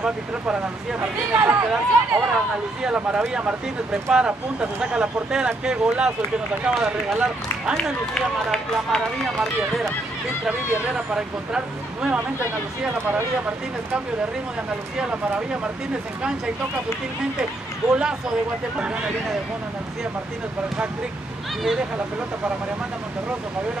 va a arbitrar para Ana Lucía Martínez. Va a quedar ahora Ana Lucía, la maravilla Martínez, prepara, punta, se saca la portera. Qué golazo el que nos acaba de regalar. Ana Lucía, la maravilla María Herrera. Entra Vivi Herrera para encontrar nuevamente a Ana Lucía, la maravilla Martínez. Cambio de ritmo de Ana Lucía, la maravilla Martínez en cancha y toca sutilmente. Golazo de Guatemala. Gana línea de fondo Ana Lucía Martínez para el hack trick. Y le deja la pelota para María Amanda Monterroso. Fabiola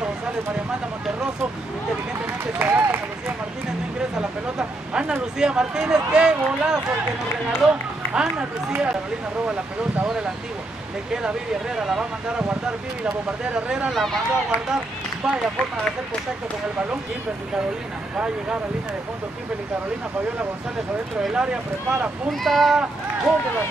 González, María Amanda Monterroso. Inteligentemente se agacha Ana Lucía Martínez. No ingresa la pelota. Ana Lucía Martínez, qué golazo el que nos regaló. Ana Lucía. Carolina roba la pelota, ahora el antiguo. Le queda Vivi Herrera, la va a mandar a guardar Vivi, la bombardera Herrera, la mandó a guardar. Vaya forma de hacer contacto con el balón. Kimberly Carolina. Va a llegar a línea de fondo. Kimberly Carolina. Fabiola González adentro del área. Prepara, punta. Gol de la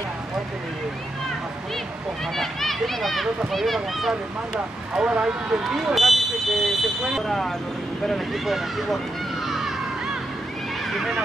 tiene la pelota Fabiola González, manda, ahora hay un desvío, ya dice que se fue, ahora lo recupera el equipo de la antigua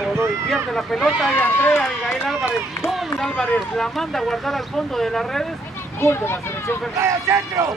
Godoy, pierde la pelota y Andrea Abigail Álvarez, Don Álvarez, la manda a guardar al fondo de las redes, gol de la selección al centro!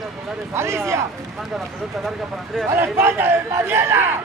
¡Alicia! Manda la pelota larga para Andrea. ¡A la espalda de Mariela!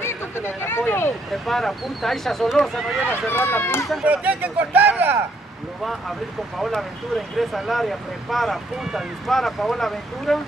Prepara, punta, Aisha Solorza no llega a cerrar la punta. ¡Pero tiene que cortarla! lo va a abrir con Paola Aventura, ingresa al área, prepara, punta, dispara Paola Aventura,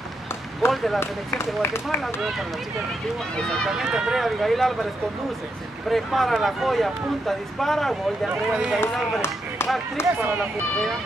gol de la selección de Guatemala, gol para la chica antigua, exactamente Andrea Abigail Álvarez conduce, prepara la joya, punta, dispara, gol de Andrea Abigail Álvarez, actriz para la Andrea,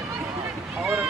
ahora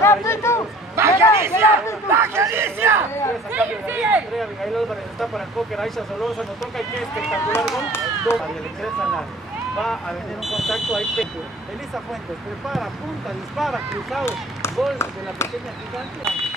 la ¡Baja Alicia! ¡Baja Alicia! Andrea Abigail Álvarez está para el póker, Aisha Solosa nos toca y qué espectacular gol, le ingresa al va a venir un contacto ahí. Elisa Fuentes prepara, punta, dispara, cruzado, gol de la pequeña gigante.